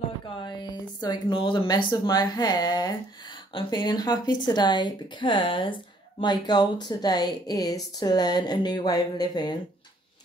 Hello guys, so ignore the mess of my hair. I'm feeling happy today because my goal today is to learn a new way of living.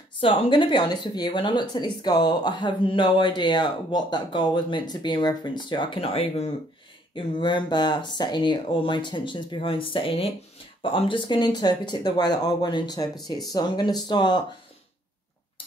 So I'm going to be honest with you, when I looked at this goal, I have no idea what that goal was meant to be in reference to. I cannot even, remember setting it or my intentions behind setting it. But I'm just going to interpret it the way that I want to interpret it. So I'm going to start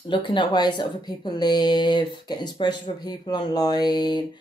looking at ways that other people live, get inspiration from people online.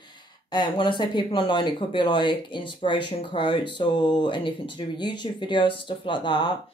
And um, when I say people online, it could be like inspiration quotes or anything to do with YouTube videos, stuff like that.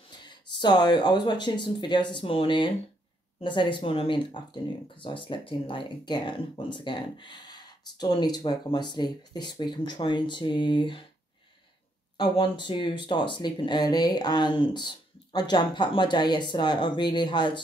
So I was watching some videos this morning. And I say this morning, I mean afternoon, because I slept in late again, once again. Still need to work on my sleep. This week I'm trying to... I want to start sleeping early and I jam-packed my day yesterday. I really had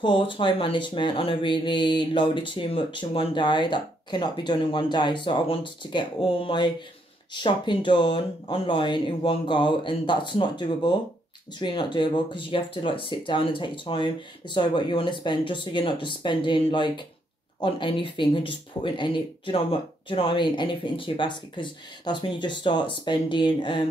poor time management and I really loaded too much in one day. That cannot be done in one day. So I wanted to get all my shopping done online in one go and that's not doable. It's really not doable because you have to like sit down and take your time, decide what you want to spend just so you're not just spending like on anything and just putting any do you know what do you know what I mean anything into your basket because that's when you just start spending um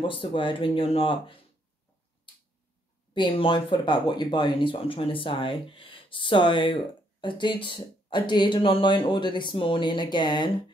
what's the word when you're not being mindful about what you're buying is what I'm trying to say so I did I did an online order this morning again,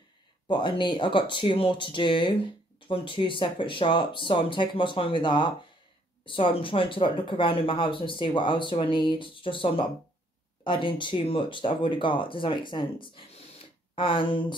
but I need I got two more to do from two separate shops. So I'm taking my time with that. So I'm trying to like look around in my house and see what else do I need, just so I'm not adding too much that I've already got. Does that make sense? And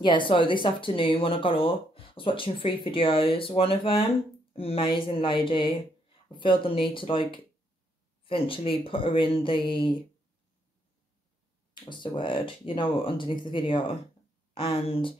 yeah, so this afternoon when I got up, I was watching three videos. One of them, amazing lady. I feel the need to like eventually put her in the what's the word you know underneath the video and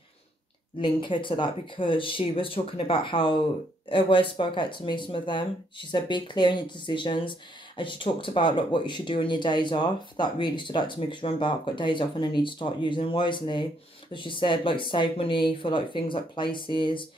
link her to that because she was talking about how her words spoke out to me some of them. She said be clear in your decisions and she talked about like what you should do on your days off. That really stood out to me because remember i've got days off and i need to start using wisely. But she said like save money for like things like places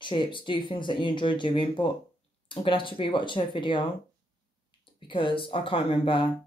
trips do things that you enjoy doing but i'm gonna have to rewatch her video because I can't remember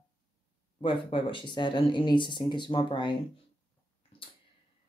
word for word what she said and it needs to sink into my brain. I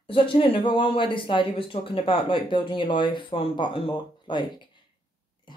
was watching another one where this lady was talking about like building your life from bottom up, like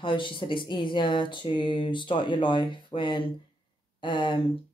how she said it's easier to start your life when um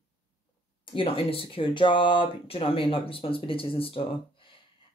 you're not in a secure job, do you know what I mean, like responsibilities and stuff.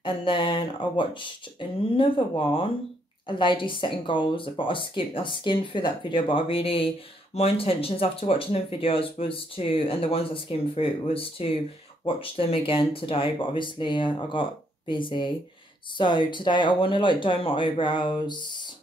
And then I watched another one, a lady setting goals, but I skipped I skimmed through that video, but I really my intentions after watching them videos was to, and the ones I skimmed through, was to watch them again today, but obviously uh, I got busy. So today I want to like dye my eyebrows,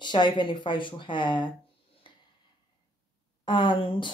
shave any facial hair, and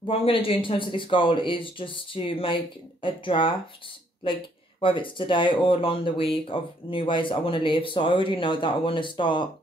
what I'm going to do in terms of this goal is just to make a draft, like whether it's today or along the week of new ways I want to live. So I already know that I want to start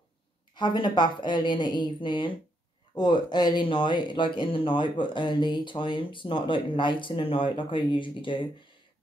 having a bath early in the evening or early night, like in the night, but early times, not like late in the night like I usually do.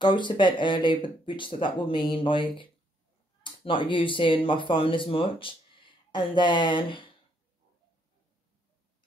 Go to bed early, but which that will mean like not using my phone as much. And then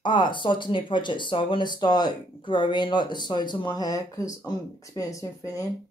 ah, start a new project. So I want to start growing like the sides of my hair because I'm experiencing thinning.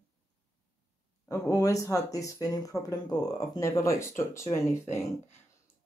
I've always had this thinning problem, but I've never like stuck to anything.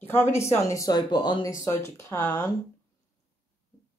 You can't really see on this side, but on this side you can.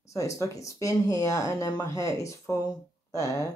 So it's like it's thin here and then my hair is full there.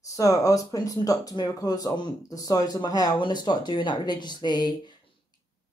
So I was putting some Dr. Miracles on the sides of my hair. I want to start doing that religiously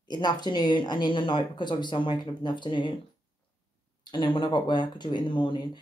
in the afternoon and in the night because obviously I'm waking up in the afternoon. And then when I got work, I do it in the morning.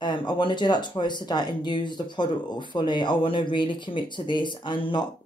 Um, I want to do that twice a day and use the product fully. I want to really commit to this and not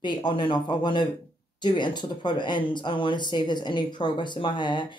be on and off. I want to do it until the product ends. I want to see if there's any progress in my hair.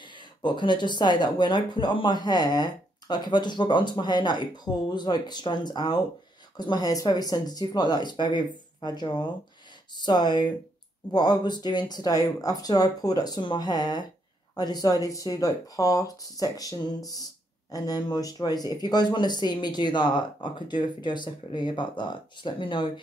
But can I just say that when I put it on my hair, like if I just rub it onto my hair now, it pulls like strands out. Because my hair is very sensitive like that. It's very fragile. So what I was doing today, after I pulled out some of my hair, I decided to like part sections and then moisturize it. If you guys want to see me do that, I could do a video separately about that. Just let me know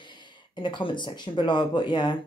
in the comment section below. But yeah,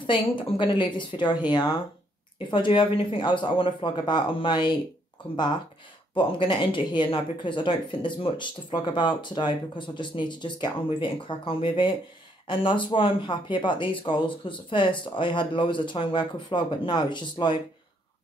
think I'm going to leave this video here. If I do have anything else that I want to vlog about, I may come back. But I'm going to end it here now because I don't think there's much to vlog about today because I just need to just get on with it and crack on with it. And that's why I'm happy about these goals because first I had loads of time where I could vlog but now it's just like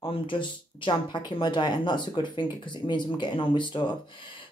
I'm just jam-packing my day and that's a good thing because it means I'm getting on with stuff.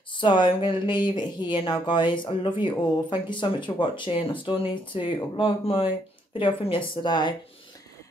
So I'm going to leave it here now guys. I love you all. Thank you so much for watching. I still need to upload my video from yesterday.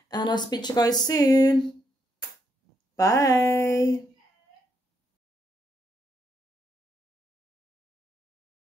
And I'll speak to you guys soon. Bye.